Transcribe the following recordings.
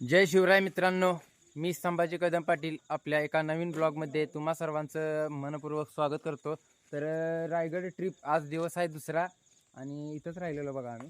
जय शिवराय मित्रांनो मी संभाजी कदम पाटील आपल्या एका नवीन ब्लॉगमध्ये तुम्हा सर्वांचं मनपूर्वक स्वागत करतो. तर रायगड ट्रिप आज दिवस आहे दुसरा आणि इथंच राहिलेलो बघा आम्ही.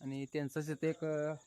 आणि त्यांचंच इथं एक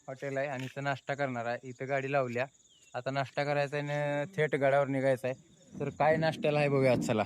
हॉटेल आहे आणि इथं नाश्ता करणार आहे. इथं गाडी लावल्या. आता नाश्ता करायचा आहे आणि थेट गडावर निघायचं आहे. तर काय नाश्त्याला आहे बघूया चला.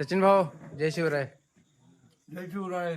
सचिन भाऊ जय शिवराय. जय शिवराय.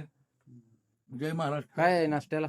जय महाराष्ट्र. काय आहे नाश्त्याला?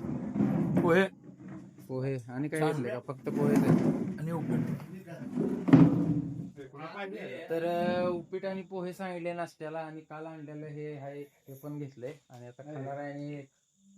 पोहे. पोहे. आणि काय घेतले का? फक्त पोहेच आहे आणि उपीट. तर अं, उपीट आणि पोहे सांगितले नाश्त्याला आणि काल आणलेलं हे आहे हे पण घेतलंय. आणि आता खाणार आहे आणि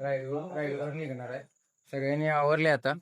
रायगड रायगडवर निघणार आहे. सगळ्यांनी आवरले आता.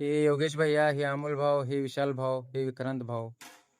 हे योगेश भैया हे अमोल भाऊ हे विशाल भाऊ हे विक्रांत भाऊ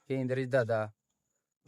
हे इंद्रजित दादा.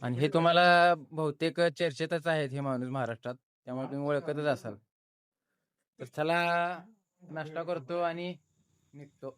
आणि हे तुम्हाला बहुतेक चर्चेतच आहेत हे माणूस महाराष्ट्रात. त्यामुळे तुम्ही ओळखतच असाल. तर चला नाश्ता करतो आणि निघतो.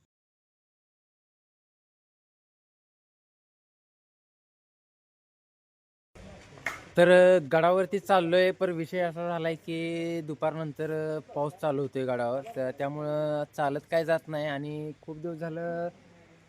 तर गडावरती चाललोय पर विषय असा झालाय की दुपारनंतर पाऊस चालू होतोय गडावर. तर त्यामुळं चालत काय जात नाही आणि खूप दिवस झालं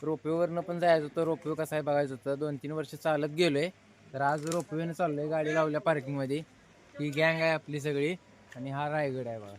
रोपवेवरनं पण जायचं होतं. रोपवे कसं आहे बघायचं होतं. दोन तीन वर्ष चालत गेलोय. तर आज रोपवेनं चाललोय गाडी लावल्या पार्किंगमध्ये ही गँग आहे आपली सगळी आणि हा रायगड आहे बघा.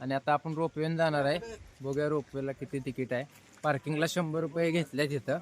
आणि आता आपण रोपवेन जाणार आहे. बघूया रोपवेला किती तिकीट आहे. पार्किंगला शंभर रुपये घेतल्या तिथं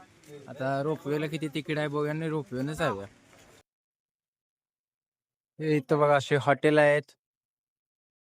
आता रोपवेला किती तिकीट आहे बघूया आणि रोपवेनं जाऊया. इथं बघा असे हॉटेल आहेत.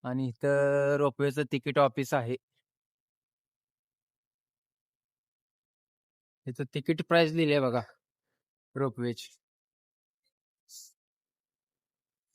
आणि इथं रोपवेचं तिकीट ऑफिस आहे. इथं तिकीट प्राइस दिली आहे बघा रोपवेची.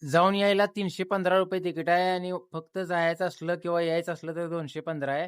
जाऊन यायला तीनशे पंधरा रुपये तिकीट आहे आणि फक्त जायचं असलं किंवा यायचं असलं तर दोनशे पंधरा आहे.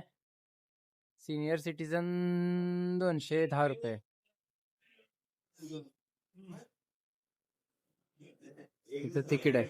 सिनियर सिटीजन दोनशे दहा रुपये. इथं तिकीट आहे.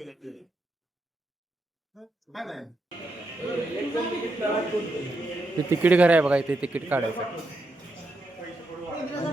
ते तिकीट घर आहे बघा इथे तिकीट काढायचं.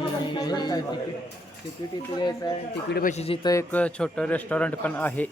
आणि तिकीट तिकीट इथे घ्यायचं आहे. तिकीट बशीच इथं एक छोटं रेस्टॉरंट पण आहे.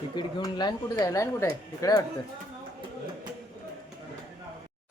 तिकीट घेऊन लाईन कुठे जाय? लाईन कुठे आहे? तिकडे वाटतं.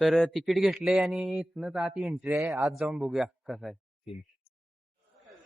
तर तिकीट घेतले आणि इथनं आत एंट्री आहे. आत जाऊन बघूया कसं आहे ते.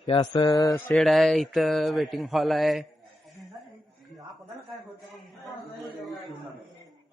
हे असं शेड आहे इथं वेटिंग हॉल आहे.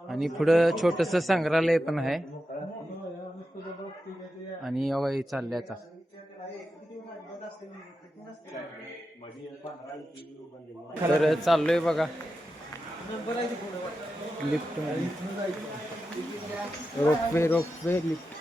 आणि पुढं छोटस संग्रहालय पण आहे. आणि अवय चालल्याचा चाललंय आता. तर चाललोय बघा. Lift ropeway ropeway lift.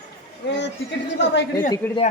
Ticket ticket द्या.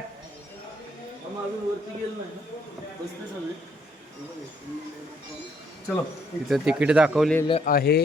चलो. तिथं तिकीट दाखवलेलं आहे.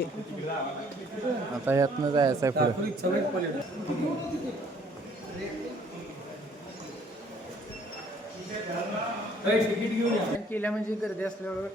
आता यातनं जायचं आहे पुढे. केल्या म्हणजे गर्दी असल्यावर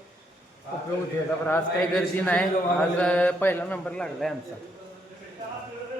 उपयोग आज काही गर्दी नाही. आज पहिला नंबर लागलाय आमचा.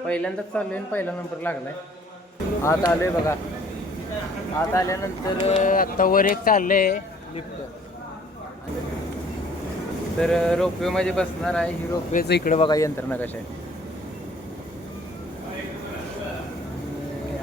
पहिल्यांदाच चाललोय आणि पहिला नंबर लागलाय. आत आलोय बघा. आत आल्यानंतर अं, आता वर एक चाललंय लिफ्ट. तर रोपवे मध्ये बसणार आहे. ही रोपवेच इकडे बघा यंत्रणा कशा आहे.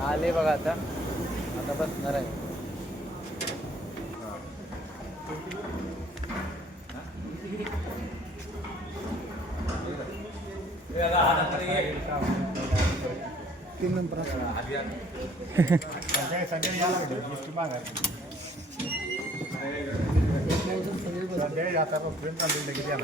आले बघा आता. आता बसणार आहे. तीन नंबर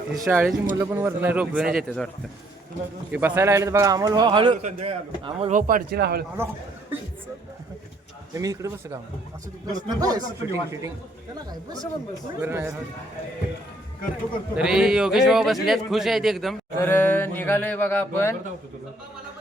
ही शाळेची मुलं पण वर नाही रोपवेने येते वाटतं. ते बसायला लागले बघा अमोल भाऊ हळू. अमोल भाऊ पाडची हळू. ते मी इकडे बसू का? तरी योगेश भाऊ बसलेत खुश आहेत एकदम. तर निघालोय बघा आपण.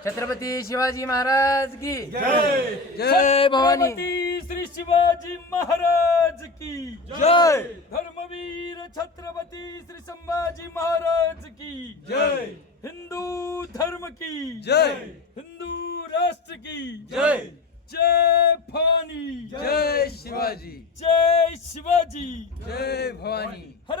छत्रपती शिवाजी महाराज की. जय. भवानी. छत्रपती श्री शिवाजी महाराज की. जय. धर्मवीर छत्रपती श्री संभाजी महाराज की. जय. हिंदू धर्म की. जय. हिंदू राष्ट्र की. जय. जय भवानी जय. शिवाजी। जय शिवाजी। जय भवानी। हर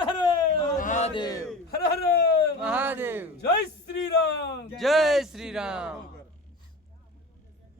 हर। महादेव. हर हर। महादेव। जय श्रीराम। जय श्रीराम।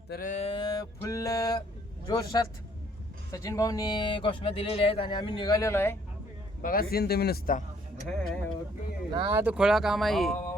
तर फुल जोशात सचिन भाऊनी घोषणा दिलेल्या आहेत आणि आम्ही निघालेलो आहे. बघा सीन तुम्ही नुसता. ना तो खोळा काम आहे.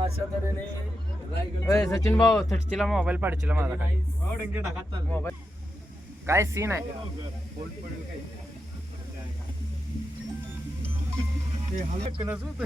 अशा तऱ्हेने ओय, सचिन भाऊ थटचीला मोबाईल पाडचीला माझा काय? मोबाईल काय सीन आहे?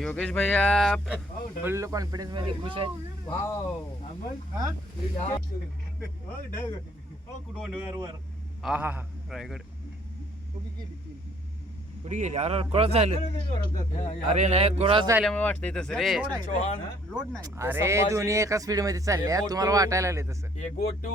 योगेश भैया फुल कॉन्फिडन्समध्ये खुश आहे. हा हा हा. रायगड. कुठे गेली. अरे झालं. अरे नाही कोळाच झाल्यामुळे वाटतंय तसं रे. चौहान. अरे दोन्ही एका स्पीडमध्ये चालले तुम्हाला वाटायला लागले तसं. ये गोटू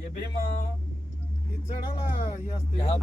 ये भीमा.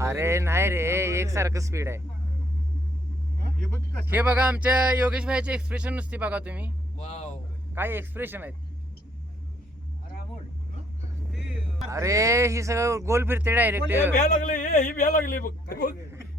अरे नाही रे एक सारखं स्पीड आहे. हे? बघा आमच्या योगेश भाईचे एक्सप्रेशन नुसती बघा तुम्ही. वाव. काय एक्सप्रेशन आहेत? अरे ही सगळं गोल फिरते डायरेक्ट भ्या लागले हे ही भ्या लागले बघ. बघ.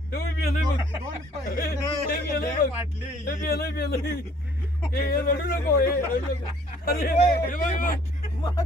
हे बघ, भेलंय बघ हे भेलंय बघ हे भेलंय भेलंय हे हे रडू नको हे रडू नको. अरे हे बघ, हे बघ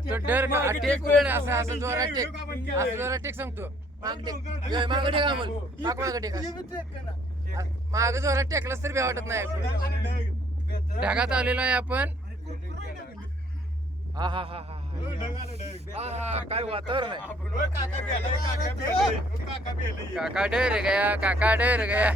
तो डर का टेक वेळ असं असं जोरात टेक असं जोरात टेक सांगतो माग टेक ए, मागं टेक अमोल माग मागं टेक असं. मागं जोरात टेकलास तरी भ्या वाटत नाही ढगात आलेलो आहे आपण हा हा हा हा हा. हा काय वातावरण आहे? काका डर गया काका डर गया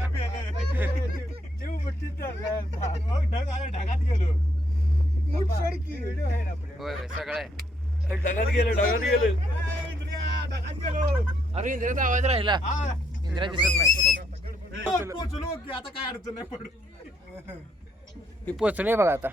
होय होय सगळं आहे. ढगात गेलं ढगात गेलं. अरे इंदिराचा आवाज राहिला. इंदिरा दिसत नाही. आता काय अडचण नाही पडू ती पोचले बघा आता.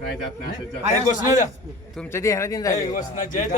काय जात नाही अरे घोषणा द्या तुमच्या झाले. स्पीड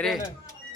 रे.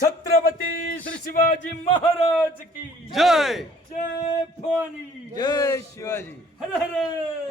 छत्रपती श्री शिवाजी महाराज की. जय! जय भवानी जय शिवाजी. हर हर.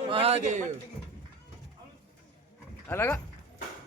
महादेव. आला का?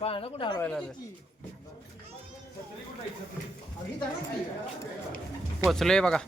पाहणं कुठे हलवायला आलं? पोचलोय बघा.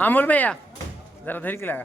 अमोल भैया जरा धरी केला का?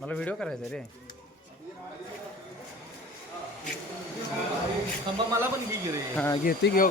मला व्हिडिओ करायचा रे. मला पण घे रे. हा घेते घेऊ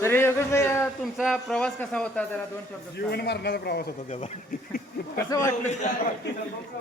तरी योगेश भैया तुमचा प्रवास कसा होता? जरा दोन शब्द जीवन मारण्याचा प्रवास होता त्याचा. कसं वाटलं?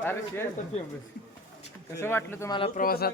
अरे. कसं वाटलं तुम्हाला प्रवासात?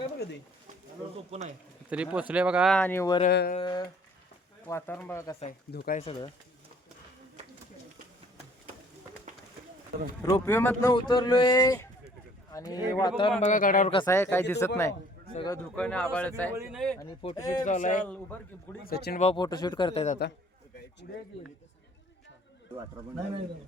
तरी पोचले बघा आणि वर वातावरण बघा कसं आहे. धुका आहे सगळं. रोपवे मधनं उतरलोय. आणि वातावरण बघा गडावर कसं आहे काही दिसत नाही. सगळं धुकं आबाळच आहे. आणि फोटोशूट चालू आहे. सचिन भाऊ फोटोशूट करतायत आता.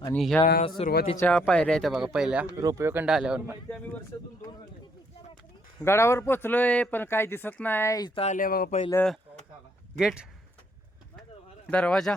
आणि ह्या सुरुवातीच्या पायऱ्या आहेत बघा पहिल्या. रोपवे कंड आल्यावर. गडावर पोचलोय पण काही दिसत नाही. इथं आले बघा पहिलं. गेट. दरवाजा.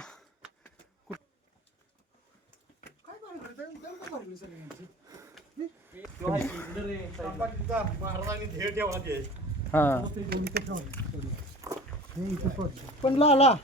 पण लाला.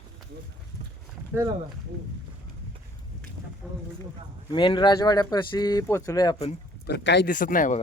मेन राजवाड्यापाशी पोचलोय आपण. पण काही दिसत नाही बघा.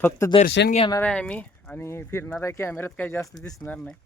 फक्त दर्शन घेणार आहे आम्ही आणि फिरणार आहे कॅमेऱ्यात काही जास्त दिसणार नाही.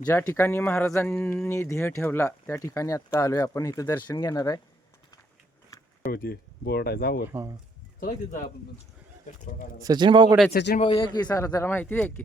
ज्या ठिकाणी महाराजांनी ध्येय ठेवला त्या ठिकाणी आत्ता आलोय आपण. इथं दर्शन घेणार आहे. होती. बोर्ड आहे जावर चला तिथं आपण पण. सचिन भाऊ कुठे आहेत? सचिन भाऊ या की सारा जरा माहिती द्या की.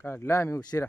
काढला आम्ही उशिरा.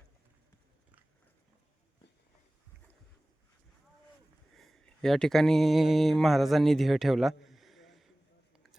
या ठिकाणी महाराजांनी ध्येय ठेवला.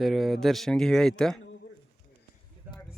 तर दर्शन घेऊया इथं.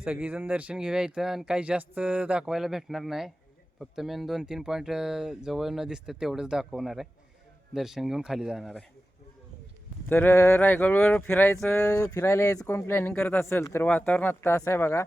सगळीजण दर्शन घेऊया इथं आणि काही जास्त दाखवायला भेटणार नाही. फक्त मेन दोन तीन पॉईंट जवळ न दिसतं तेवढंच दाखवणार आहे. दर्शन घेऊन खाली जाणार आहे. तर रायगडवर फिरायचं फिरायला यायचं कोण प्लॅनिंग करत असेल तर वातावरण आत्ता असं आहे बघा.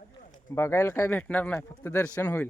बघायला काय भेटणार नाही फक्त दर्शन होईल.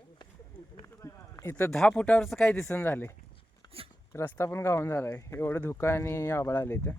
इथं दहा फुटावरचं काही दिसन झाले रस्ता पण गावून झाला आहे एवढं धुकं आणि आबळ आलं इथं.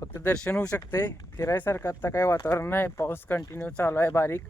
फक्त दर्शन होऊ शकते फिरायसारखं आत्ता काय वातावरण नाही. पाऊस कंटिन्यू चालू आहे बारीक.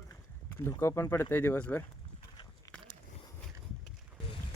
धुकं पण पडतं आहे दिवसभर.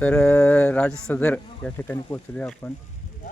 तर राज सदर या ठिकाणी पोचलो आपण.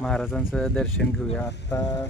महाराजांचं दर्शन घेऊया. आत्ता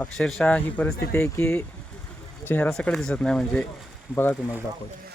अक्षरशः ही परिस्थिती आहे की चेहरा सकट दिसत नाही म्हणजे बघा तुम्हाला दाखवतो.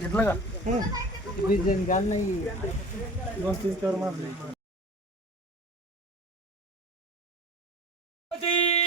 घेतलं का? डिझाईन नाही.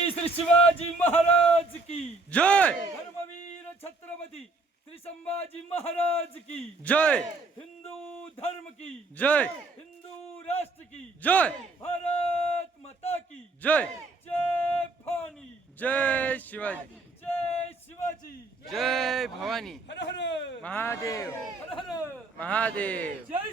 छत्रपती श्री शिवाजी महाराज की। जय। धर्मवीर छत्रपती श्री संभाजी महाराज की। जय। हिंदू धर्म की। जय। हिंदू राष्ट्र की। जय। भारत माता की। जय। जय फानी जय शिवाजी। जय शिवाजी। जय भवानी। हर हर। महादेव। हर हर। महादेव। जय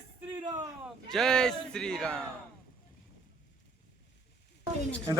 श्रीराम। जय श्रीराम।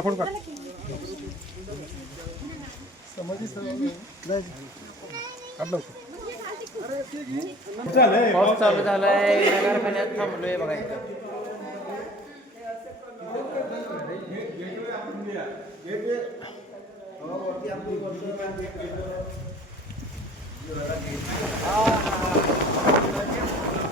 फोन का पाऊस चालू झालाय. नगरखान्यात थांबलोय बघा इथं.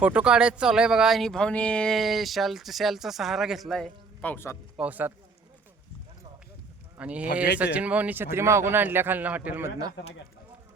फोटो काढायचं चालू आहे बघा. आणि भाऊनी शाल शालचा सहारा घेतलाय. पावसात. पावसात. आणि हे सचिन भाऊनी छत्री मागून आणल्या खालनं हॉटेलमधनं.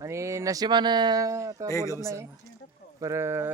आणि नशिबानं आता बोलत नाही. पर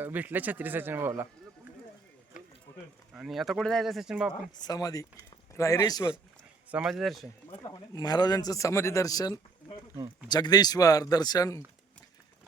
भेटलं छत्री सचिन भाऊला. आणि आता कुठे जायचं सचिन भाऊ आपण? समाधी. रायरेश्वर. समाज दर्शन. महाराजांचं समाधी दर्शन. जगदीश्वर दर्शन.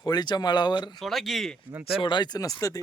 होळीच्या माळावर सोडा की. नंतर? सोडायचं नसतं ते.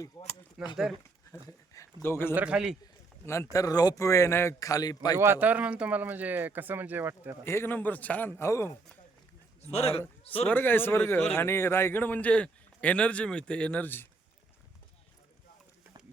नंतर? दोघ नंतर खाली. नंतर रोप वेनं खाली पाय वातावरण तुम्हाला म्हणजे कसं म्हणजे वाटतं आता? एक नंबर छान. अहो महाराज- स्वर्ग आहे स्वर्ग आणि रायगड म्हणजे एनर्जी मिळते एनर्जी.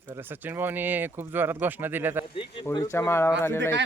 तर सचिन भाऊनी खूप जोरात घोषणा दिल्या होळीच्या माळावर आलेला इथं.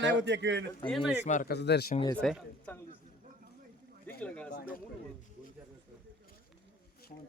वेळ आणि स्मारकाचं दर्शन घ्यायचंय.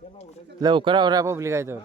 लवकर आवरा पब्लिक आहे तर.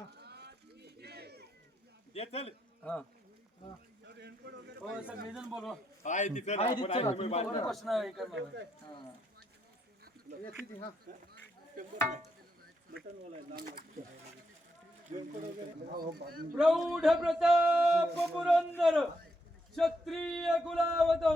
प्रौढ प्रताप पुरंदर क्षत्रिय कुलावतो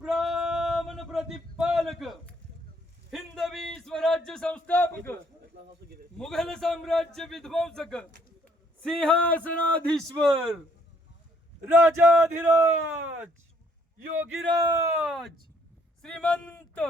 ब्राह्मण प्रतिपालक हिंदवी स्वराज्य संस्थापक मुघल साम्राज्य विध्वंसक सिंहासनाधीश्वर राजाधिराज योगीराज श्रीमंत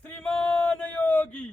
श्रीमान योगी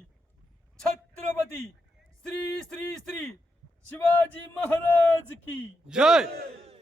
छत्रपती श्री श्री श्री शिवाजी महाराज की। जय।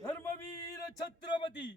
धर्मवीर छत्रपती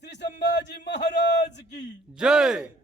श्री संभाजी महाराज की। जय।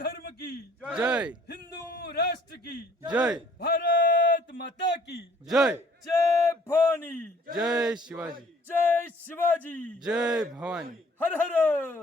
धर्म की जय। हिंदू राष्ट्र की जय। भारत माता की। जय। जय भवानी। जय शिवाजी। जय शिवाजी। जय भवानी। हर हर।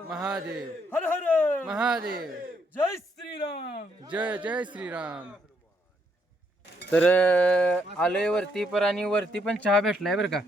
महादेव। हर हर। महादेव। जय श्रीराम। जय जय श्रीराम। तर आलोय वरती पर आणि वरती पण चहा भेटलाय बरं का?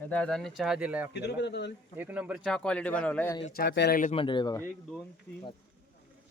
या दादांनी चहा दिलाय आपल्याला. एक नंबर चहा क्वालिटी बनवलाय आणि चहा प्यायला लागलेत मंडळी बघा. एक दोन तीन.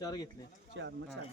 चार घेतले चार मग चार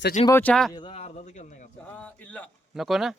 सचिन भाऊ चहा अर्धा तर केला नाही का हा इल्ला नको ना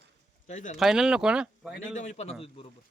काही झालं फायनल नको ना फायनल म्हणजे पन्नास होईल बरोबर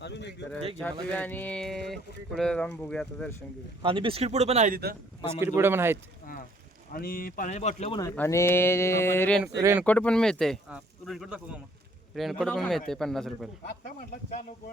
अजून एक तर चहा पिऊया आणि पुढे जाऊन बघूया आता दर्शन घेऊया आणि बिस्किट पुढे पण आहे तिथं बिस्किट पुढे पण आहेत हा. आणि पाण्याच्या बाटल्या पण आहेत आणि रेन रेनकोट पण मिळते हा, रेनकोट दाखव मामा रेनकोट पण मिळते पन्नास रुपये आता म्हटलं चहा नको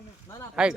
आहे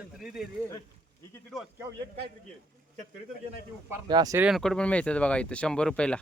सिरियन रेनकोट पण मिळतात बघा इथं शंभर रुपयाला.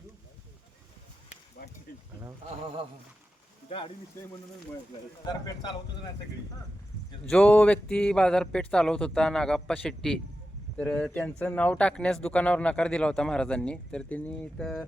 जो व्यक्ती बाजारपेठ चालवत होता नागाप्पा शेट्टी तर त्यांचं नाव टाकण्यास दुकानावर नकार दिला होता महाराजांनी. तर त्यांनी इथं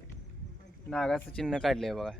नागाचं चिन्ह काढलं आहे बघा.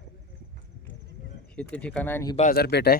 हे ते ठिकाण आहे आणि ही बाजारपेठ आहे.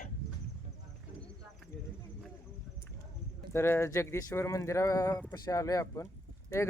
तर जगदीश्वर मंदिरापाशी आलो आहे आपण. हे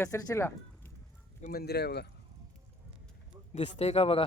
मंदिर आहे बघा दिसतंय का बघा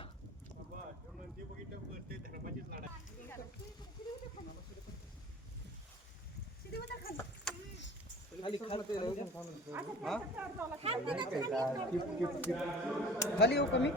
खाली येऊ कमी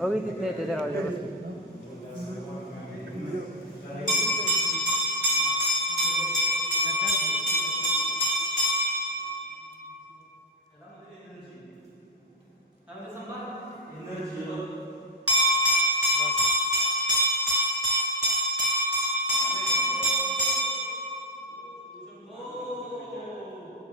अवी तिथे येते दरवाजापासून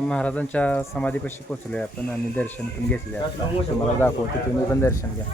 महाराजांच्या समाधीपाशी पोचलोय आपण आणि दर्शन पण घेतले तुम्हाला दाखवतो तुम्ही पण दर्शन घ्या.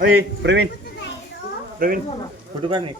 अय प्रवीण. प्रवीण फोटो काढ नाही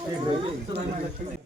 तिकडे तिकडे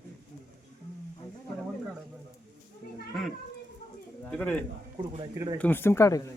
तुमचं तुम्ही काढेल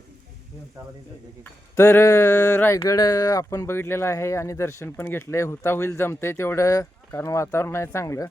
तर रायगड आपण बघितलेला आहे आणि दर्शन पण घेतलंय. हुता होईल जमतंय तेवढं कारण वातावरण आहे चांगलं.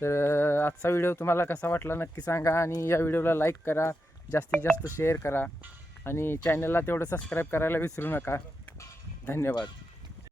तर आजचा व्हिडिओ तुम्हाला कसा वाटला नक्की सांगा आणि या व्हिडिओला लाईक करा जास्तीत जास्त शेअर करा आणि चॅनलला तेवढं सबस्क्राईब करायला विसरू नका. धन्यवाद.